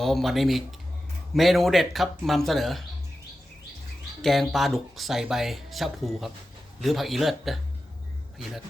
ผมวันนี้มีเมนูเด็ดครับนำเสนอ แกงปลาดุกใส่ใบชะพูครับ หรือผักอีเลิศนะผักอีเลิศ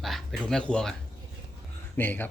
ไปไปดูแม่ครัวกันนี่ครับ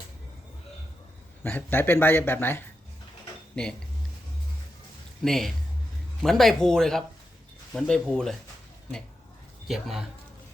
ไหนเป็นใบแบบไหนนี่นี่ เหมือนใบพลูเลยครับ เหมือนใบพลูเลยนี่เก็บมา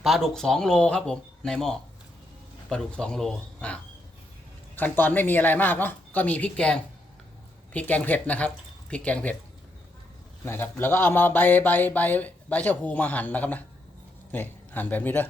ปลาดุกสองโลครับ ผม ในหม้อปลาดุกสองโลอ่าขั้นตอนไม่มีอะไรมากเนาะก็มีพริกแกง พริกแกงเผ็ดนะครับพริกแกงเผ็ดนะครับ แล้วก็เอามาใบใบใบใบชะพูมาหั่นนะครับนะนี่หั่นแบบนี้เด้อ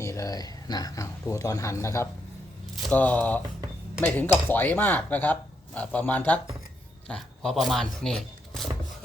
นี่เลยนะเอาดูตอนหั่นนะครับ ก็ไม่ถึงกับฝอยมากนะครับประมาณทักอะพอประมาณนี่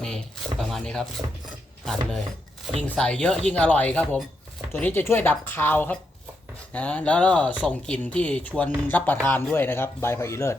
นี่ประมาณนี้ครับหั่นเลย ยิ่งใส่เยอะยิ่งอร่อยครับผม ตัวนี้จะช่วยดับคาวครับนะแล้วก็ส่งกลิ่นที่ชวนรับประทานด้วยนะครับใบผักอีเลิศ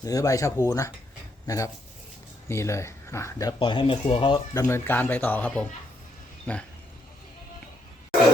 หรือใบชะพูนะนะครับ นี่เลยอะเดี๋ยวปล่อยให้แม่ครัวเขาดำเนินการไปต่อครับผมนะ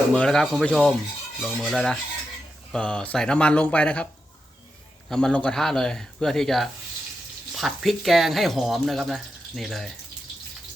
ลงมือแล้วครับคุณผู้ชมลงมือแล้วนะก็ใส่น้ำมันลงไปนะครับ น้ำมันลงกระทะเลย เพื่อที่จะผัดพริกแกงให้หอมนะครับนะ นี่เลย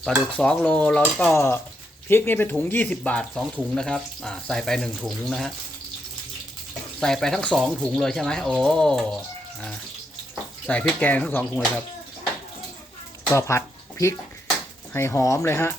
ปลาดุกสองโลเราก็พริกนี่เป็นถุง 20 บาท 2 ถุงนะครับ อ่า ใส่ไป 1 ถุงนะฮะ ใส่ไปทั้ง 2 ถุงเลยใช่ไหม โอ้ ใส่พริกแกงทั้งสองถุงเลยครับ ก็ผัดพริกให้หอมเลยฮะ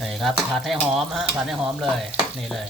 นี่ครับผัดให้หอมฮะผัดให้หอมเลยนี่เลย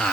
อะ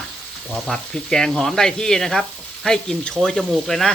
พอผัดพริกแกงหอมได้ที่นะครับ ให้กลิ่นโชยจมูกเลยนะ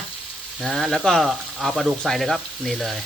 นะแล้วก็เอาปลาดุกใส่เลยครับ นี่เลย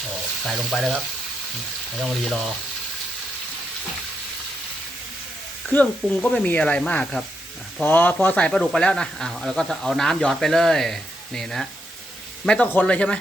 โอ้ใส่ลงไปเลยครับไม่ต้องรีรอ เครื่องปรุงก็ไม่มีอะไรมากครับอะ พอพอใส่ปลาดุกไปแล้วนะอ้าวแล้วก็เอาน้ำหยอดไปเลย นี่นะ ไม่ต้องคนเลยใช่ไหม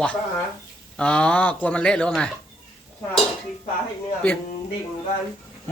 ว้าฟ้าอ๋อกลัวมันเละหรือว่าไงฟ้าปิดฟ้าให้เนื้อปิดมันดิ่งกัน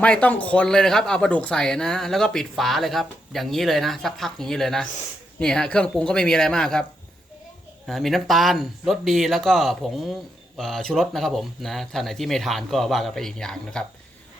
ไม่ต้องคนเลยนะครับ เอาปลาดุกใส่นะ แล้วก็ปิดฝาเลยครับ อย่างนี้เลยนะ สักพักอย่างนี้เลยนะ นี่ฮะ เครื่องปรุงก็ไม่มีอะไรมากครับอ่ามีน้ำตาล รสดีแล้วก็ผงเอ่อชูรสนะครับผมนะ ถ้าไหนที่ไม่ทานก็ว่ากันไปอีกอย่างนะครับ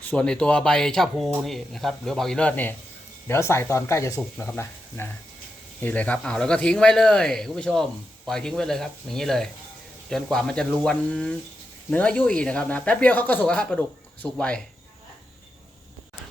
ส่วนในตัวใบชาพูนี่นะครับ หรือเบาอีเลิศเนี่ย เดี๋ยวใส่ตอนใกล้จะสุกนะครับนะนะนี่เลยครับเอาแล้วก็ทิ้งไว้เลยคุณผู้ชม ปล่อยทิ้งไว้เลยครับ อย่างนี้เลย จนกว่ามันจะลวนเนื้อยุ่ยนะครับนะแป๊บเดียวเขาก็สุกครับปลาดุกสุกไว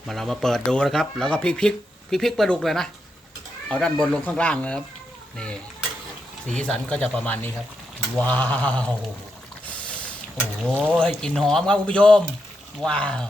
มาเรามาเปิดดูนะครับ แล้วก็พลิกพลิกพลิกพลิกปลาดุกเลยนะเอาด้านบนลงข้างล่างนะครับนี่สีสันก็จะประมาณนี้ครับ ว้าวโอ้ยกลิ่นหอมครับคุณผู้ชม ว้าว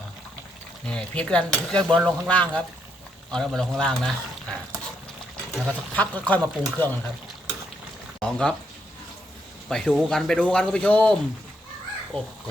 นี่พลิกด้านพลิกด้านบนลงข้างล่างครับ เอาด้านบนลงข้างล่างนะอ่าแล้วก็สักพักก็ค่อยมาปรุงเครื่องกันครับลองครับ ไปดูกันไปดูกันคุณผู้ชม โอ้โห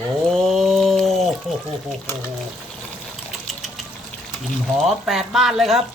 กลิ่นหอมแปดบ้านเลยครับ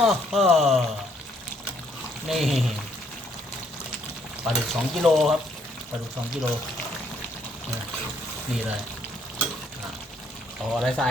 มาเออนี่ปลาดุกสองกิโลครับปลาดุกสองกิโลเนี่ยนี่เลยอะเอาอะไรใส่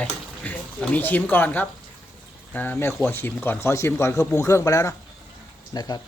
อะมีชิมก่อนครับ อ่าแม่ครัวชิมก่อนขอชิมก่อนเครื่องปรุงเครื่องไปแล้วนะนะครับ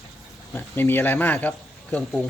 นะไม่มีอะไรมากครับ เครื่องปรุง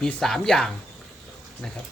มีสามอย่างนะครับ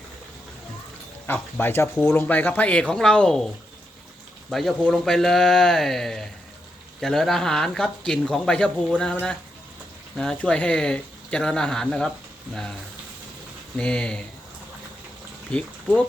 เอาใบชะพูลงไปครับพระเอกของเรา ใบชะพูลงไปเลยจเจริญอาหารครับกลิ่นของใบชะพูนะครับนะนะช่วยให้เจริญอาหารนะครับนะนี่ พลิกปุ๊บ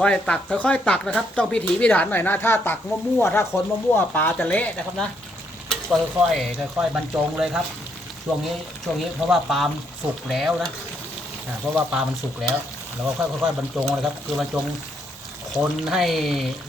ค่อยๆตักค่อยๆตักนะครับ ต้องพิถีพิถันหน่อยนะถ้าตักมั่วๆถ้าคนมั่วๆปลาจะเละนะครับนะก็ค่อยๆค่อยๆบรรจงเลยครับ ช่วงนี้ช่วงนี้เพราะว่าปลามสุกแล้วนะเพราะว่าปลามันสุกแล้วเราก็ค่อยๆบรรจงเลยครับคือบรรจงคนให้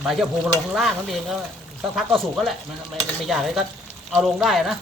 ใบเจ้าพูมันลงข้างล่างนั่นเองก็สักพักก็สุกก็แหละนะครับไม่ไม่ยากเลยก็เอาลงได้นะ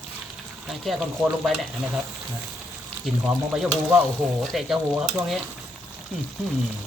แค่คนโคนๆลงไปเนี่ยนไหมครับกลิ่นหอมของใบเจ้าพูก็โอ้โหเตะจมูครับช่วงนี้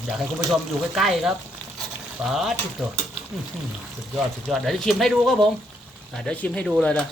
อยากให้คุณผู้ชมอยู่ใกล้ๆครับป๊าดุดสุดยอดสุดยอดเดี๋ยวชิมให้ดูครับผมเดี๋ยวชิมให้ดูเลยนะ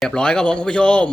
เรียบร้อยครับผมคุณผู้ชม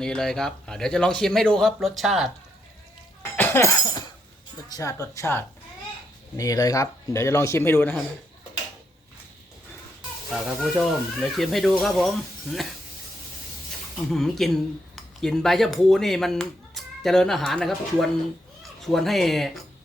นี่เลยครับเดี๋ยวจะลองชิมให้ดูครับ รสชาติ รสชาติรสชาติ นี่เลยครับ เดี๋ยวจะลองชิมให้ดูนะครับครับคุณผู้ชมเดี๋ยวชิมให้ดูครับผมอื้อหือกลินกลินใบชะพูนี่มันเจริญอาหารนะครับ ชวน ชวนให้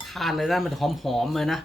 ทานเลยนะมันหอมหอมๆเลยนะ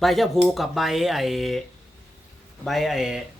ใบชะพูกับใบไอใบไอ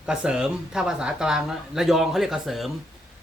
กระเสริม ถ้าภาษากลางนะระยองเขาเรียกกระเสริม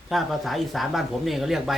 ถ้าภาษาอีสานบ้านผมนี่ก็เรียกใบ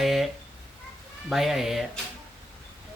ใบไอ้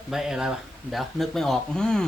ใบอะไรวะเดี๋ยวนึกไม่ออก อืม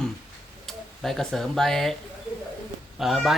ใบกระเสริมใบเอ่อใบ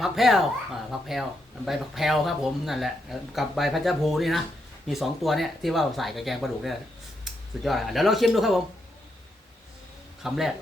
ผักแพรวอ่าผักแพรวใบผักแพรวครับผมนั่นแหละกับใบพัชภูนี่นะมีสองตัวเนี่ยที่ว่าใส่กับแกงปลาดุกเนี่ย สุดยอดเดี๋ยวเราชิมดูครับผมคำแรก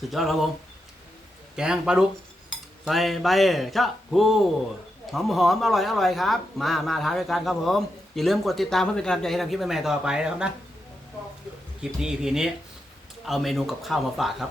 สุดยอดครับผม แกงปลาดุก ใส่ใบชะพูหอมหอมอร่อยอร่อยครับ มามาทานด้วยกันครับผม อย่าลืมกดติดตามเพื่อเป็นกำลังใจให้ทำคลิปใหม่ๆต่อไปนะครับนะ คลิปนี้ EP นี้ เอาเมนูกับข้าวมาฝากครับ